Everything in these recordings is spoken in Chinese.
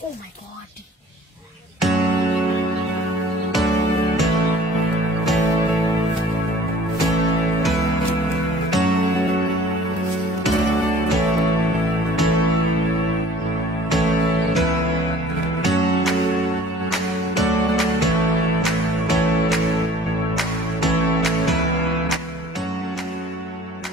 Oh my god.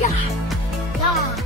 呀呀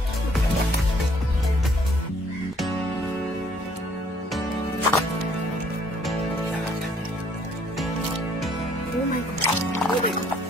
！Oh my God！Oh my God！